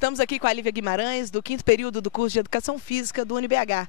Estamos aqui com a Lívia Guimarães, do quinto período do curso de Educação Física do UniBH.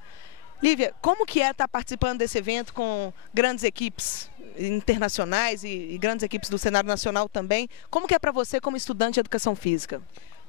Lívia, como que é estar participando desse evento com grandes equipes internacionais e, e grandes equipes do cenário nacional também? Como que é para você como estudante de Educação Física?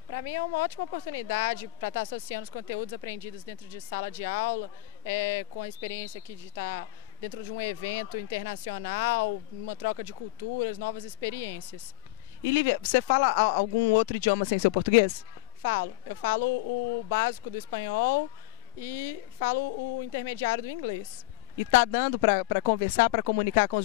Para mim é uma ótima oportunidade para estar associando os conteúdos aprendidos dentro de sala de aula, é, com a experiência aqui de estar dentro de um evento internacional, uma troca de culturas, novas experiências. E Lívia, você fala algum outro idioma sem ser o português? Falo. Eu falo o básico do espanhol e falo o intermediário do inglês. E tá dando para conversar, para comunicar com os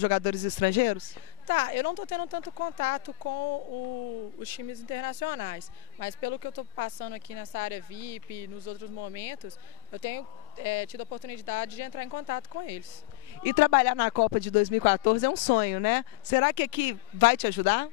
jogadores estrangeiros? Tá, eu não estou tendo tanto contato com o, os times internacionais, mas pelo que eu estou passando aqui nessa área VIP, nos outros momentos, eu tenho é, tido a oportunidade de entrar em contato com eles. E trabalhar na Copa de 2014 é um sonho, né? Será que aqui vai te ajudar?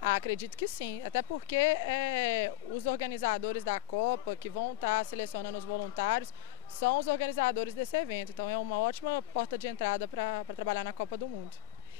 Ah, acredito que sim, até porque é, os organizadores da Copa que vão estar selecionando os voluntários são os organizadores desse evento, então é uma ótima porta de entrada para trabalhar na Copa do Mundo.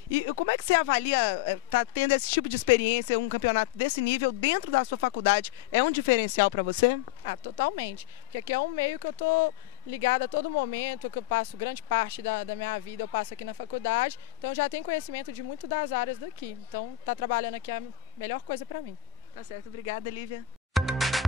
E como é que você avalia, tá tendo esse tipo de experiência, um campeonato desse nível dentro da sua faculdade, é um diferencial para você? Ah, totalmente, porque aqui é um meio que eu estou ligada a todo momento, que eu passo grande parte da, da minha vida, eu passo aqui na faculdade, então eu já tenho conhecimento de muito das áreas daqui, então tá trabalhando aqui é a melhor coisa para mim. Tá certo, obrigada Lívia. Bye.